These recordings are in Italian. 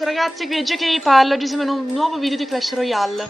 e ragazzi, qui è GK Parlo, oggi siamo in un nuovo video di Clash Royale.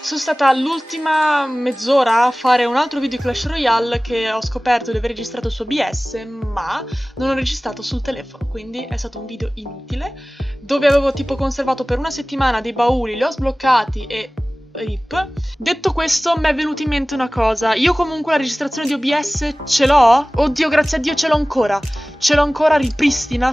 Sono stata l'ultima mezz'ora a fare un altro video di Clash Royale che ho scoperto di aver registrato su OBS, ma non ho registrato sul telefono, quindi è stato un video inutile, dove avevo tipo conservato per una settimana dei bauli, li ho sbloccati e RIP. Detto questo, mi è venuta in mente una cosa. Io comunque la registrazione di OBS ce l'ho. Oddio, grazie a Dio ce l'ho ancora. Ce l'ho ancora ripristina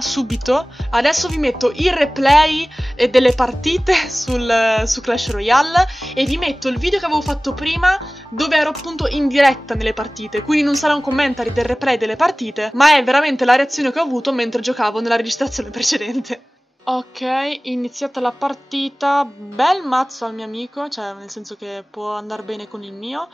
subito. Adesso vi metto il replay delle partite sul, su Clash Royale e vi metto il video che avevo fatto prima dove ero appunto in diretta nelle partite. Quindi non sarà un commentary del replay delle partite, ma è veramente la reazione che ho avuto mentre giocavo nella registrazione precedente. Ok, iniziata la partita. Bel mazzo al mio amico, cioè nel senso che può andare bene con il mio.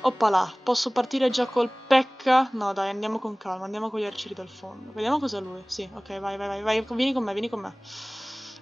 Oppala, posso partire già col pecca? No dai, andiamo con calma, andiamo con gli arcieri dal fondo. Vediamo cos'ha lui. Sì, ok, vai, vai, vai, vai, vieni con me, vieni con me.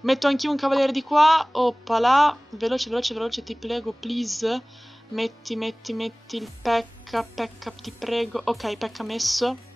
Metto anch'io un cavaliere di qua. Oppala, veloce, veloce, veloce, ti prego, please. Metti, metti, metti il pecca, pecca, ti prego. Ok, pecca messo.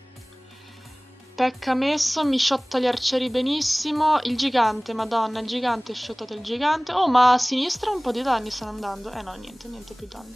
Pecca messo, mi shotta gli arcieri benissimo. Il gigante, madonna, il gigante, shottato il gigante. Oh, ma a sinistra un po' di danni stanno andando. Eh no, niente, niente più danni.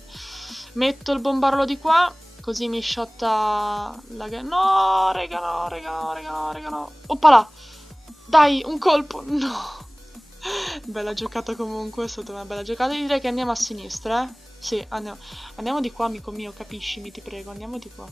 Metto il bombarolo di qua, così mi shotta la... No, rega, no, rega, no, rega, no, rega, no. Oppala! Dai, un colpo! No! bella giocata comunque, è stata una bella giocata. Io direi che andiamo a sinistra, eh? Sì, andiamo. Andiamo di qua, amico mio, capiscimi, ti prego, andiamo di qua.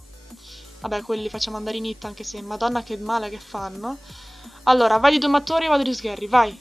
Vabbè, quelli li facciamo andare in hit, anche se madonna che male che fanno. Allora, vai di domatori e vado di sgherri, vai.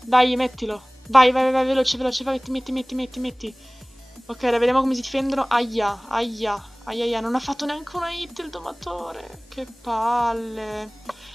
Dai, mettilo. Vai, vai, vai, veloce, veloce, vai, metti, metti, metti, metti. Ok, vediamo come si difendono. Aia, aia, aia, aia. Non ha fatto neanche una hit il domatore. Che palle.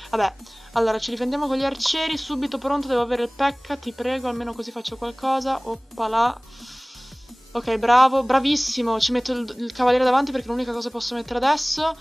Vabbè, allora ci difendiamo con gli arcieri. Subito pronto, devo avere il pecca, ti prego, almeno così faccio qualcosa. Oppala. Ok, bravo, bravissimo. Ci metto il, il cavaliere davanti perché è l'unica cosa che posso mettere adesso.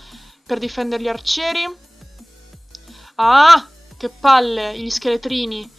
Per difendere gli arcieri. Ah, che palle, gli scheletrini.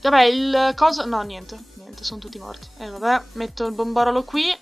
Vabbè, il coso... No, niente, niente, sono tutti morti. E eh, vabbè, metto il bombarolo qui.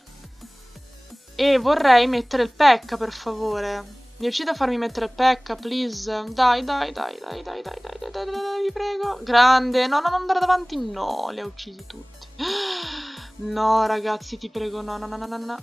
E vorrei mettere il pecca, per favore. Riuscite a farmi mettere il pecca, please? Dai, dai, dai, dai, dai, dai, dai, dai, dai, dai, vi prego. Grande. No, no, non andare davanti. No, li ha uccisi tutti. No, ragazzi, ti prego, no, no, no, no, no.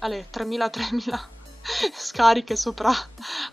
Ale, 3000, 3000 scariche sopra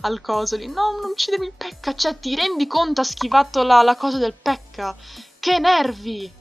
al coso lì. No, non uccidermi il pecca. Cioè, ti rendi conto? Ha schivato la, la cosa del pecca. Che nervi!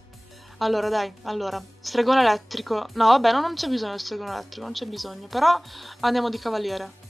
Allora, dai, allora. Stregone elettrico. No, vabbè, no, non c'è bisogno del stregone elettrico, non c'è bisogno. Però andiamo di cavaliere.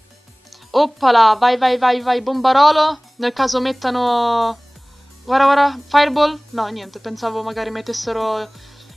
Oppala, vai, vai, vai, vai, bombarolo. Nel caso mettano... Guarda, guarda, fireball. No, niente, pensavo magari mettessero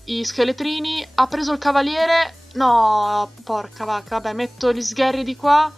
i scheletrini. Ha preso il cavaliere. No, porca vacca. Vabbè, metto gli sgherri di qua.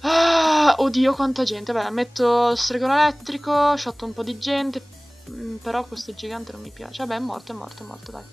Ah, oddio, quanta gente. Vabbè, metto stregone elettrico. Shotto un po' di gente. Mm, però questo gigante non mi piace. Vabbè, è morto, è morto, è morto, dai.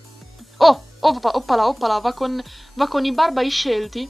Oh, oppa, oppala, oppala. Va con, va con i barbari scelti.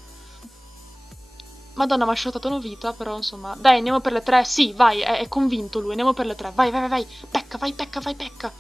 Madonna, mi ha shottato una vita, però insomma... Dai, andiamo per le tre. Sì, vai, è, è convinto lui. Andiamo per le tre. Vai, vai, vai, vai. Pecca, vai, pecca, vai, pecca.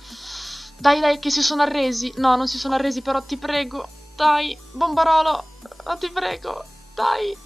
Dai, dai, che si sono arresi. No, non si sono arresi, però ti prego. Dai, bombarolo. Oh, ti prego. Dai.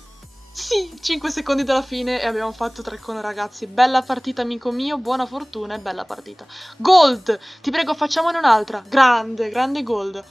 Sì, 5 secondi dalla fine e abbiamo fatto tre con ragazzi. Bella partita, amico mio. Buona fortuna e bella partita. Gold! Ti prego, facciamone un'altra. Grande, grande gold.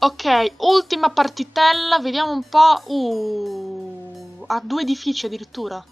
Ok, ultima partitella. Vediamo un po'. Uh, ha due edifici addirittura.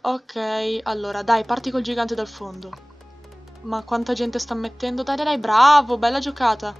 Ok, allora, dai, parti col gigante dal fondo. Ma quanta gente sta mettendo? Dai, dai, dai, bravo, bella giocata.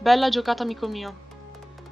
Bella giocata, amico mio.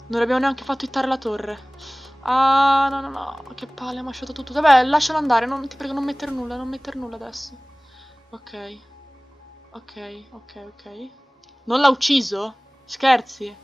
Non abbiamo neanche fatto hittare la torre. Ah, no, no, no, che palle, ha lasciato tutto. Vabbè, lascialo andare, non, ti prego, non mettere nulla, non mettere nulla adesso. Ok. Ok, ok, ok. Non l'ha ucciso? Scherzi?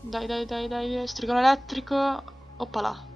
Dai, dai, dai, dai, strigone elettrico. Oppala.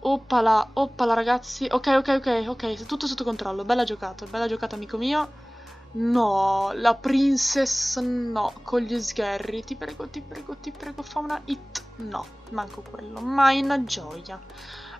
Oppala, oppala ragazzi. Ok, ok, ok, ok, tutto sotto controllo. Bella giocata, bella giocata amico mio. No, la princess no, con gli sgherri. Ti prego, ti prego, ti prego, fa una hit. No, manco quello. Ma in gioia.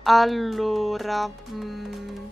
Allora... Mm,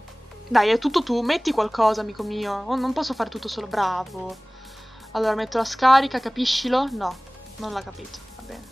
dai, è tutto tu. Metti qualcosa, amico mio. Oh, non posso fare tutto solo. Bravo. Allora, metto la scarica, capiscilo? No, non l'ha capito. Va bene.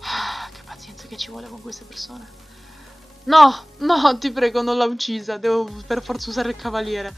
Ah, che pazienza che ci vuole con queste persone. No, no, ti prego, non l'ha uccisa. Devo per forza usare il cavaliere.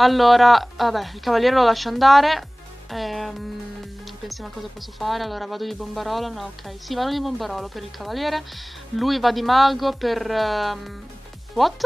Allora, vabbè, il cavaliere lo lascio andare. Ehm, pensiamo a cosa posso fare. Allora, vado di bombarolo. No, ok. Sì, vado di bombarolo per il cavaliere. Lui va di mago per... Um... What?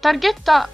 Targhetta...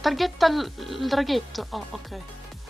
Targhetta il, draghetto. Oh, ok.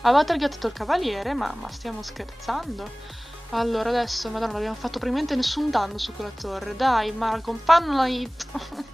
Aveva targettato il cavaliere, ma, ma stiamo scherzando? Allora, adesso, madonna, non abbiamo fatto praticamente nessun danno su quella torre. Dai, Malcolm, fanno una hit.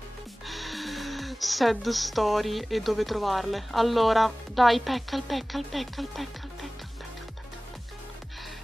Sad story e dove trovarle. Allora, dai, pecca, il pecca, il pecca, il pecca, il pecca, il pecca, il pecca.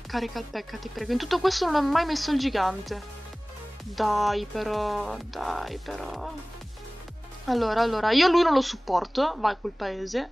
Carica il pecca, ti prego. In tutto questo non ho mai messo il gigante. Dai, però, dai, però. Allora, allora, io lui non lo supporto, vai quel paese.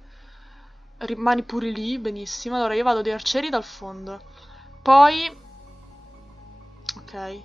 Rimani pure lì, benissimo. Allora, io vado di arcieri dal fondo. Poi Ok.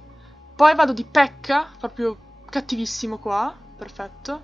Poi vado di pecca, proprio cattivissimo qua. Perfetto.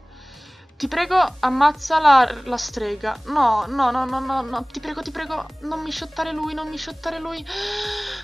Ti prego, ammazza la, la, strega. No, no, no, no, no, no. Ti prego, ti prego, non mi shottare lui, non mi shottare lui.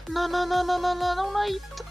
No, no, no, no, no, no, no, una hit.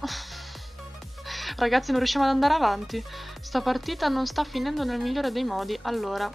Ragazzi, non riusciamo ad andare avanti. Sta partita non sta finendo nel migliore dei modi. Allora,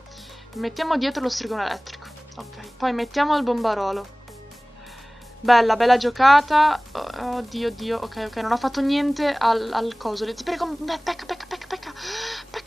mettiamo dietro lo stregone elettrico. Ok, poi mettiamo il bombarolo. Bella, bella giocata. Oh, oddio, oddio. Ok, ok, non ha fatto niente al, al coso. Ti prego, pecca, pecca, pecca, pecca. Pecca,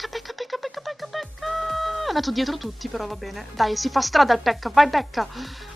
andato dietro tutti, però va bene. Dai, si fa strada il pecca. Vai, pecca.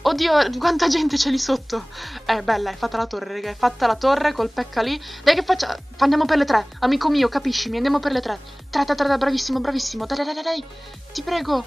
Oddio, quanta gente c'è lì sotto. Eh, bella, hai fatta la torre, raga. Hai fatta la torre col pecca lì. Dai che faccia... Andiamo per le tre. Amico mio, capiscimi. Andiamo per le tre. Tre, tre, tre, tre bravissimo, bravissimo. Dai, dai, dai, dai. Ti prego.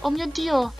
Oh mio Dio.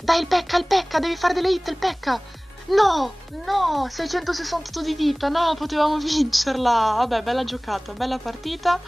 Dai, il pecca, il pecca. Devi fare delle hit, il pecca. No, no, 668 di vita, no, potevamo vincerla. Vabbè, bella giocata, bella partita.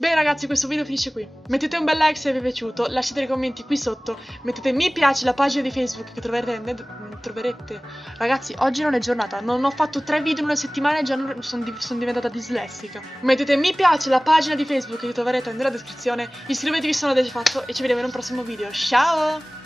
Bene ragazzi, questo video finisce qui. Mettete un bel like se vi è piaciuto, lasciate nei commenti qui sotto, mettete mi piace la pagina di Facebook che troverete. troverete. Ragazzi, oggi non è giornata, non ho fatto tre video in una settimana e già sono div son diventata dislessica. Mettete mi piace la pagina di Facebook che troverete nella descrizione, iscrivetevi se non l'avete fatto e ci vediamo in un prossimo video. Ciao!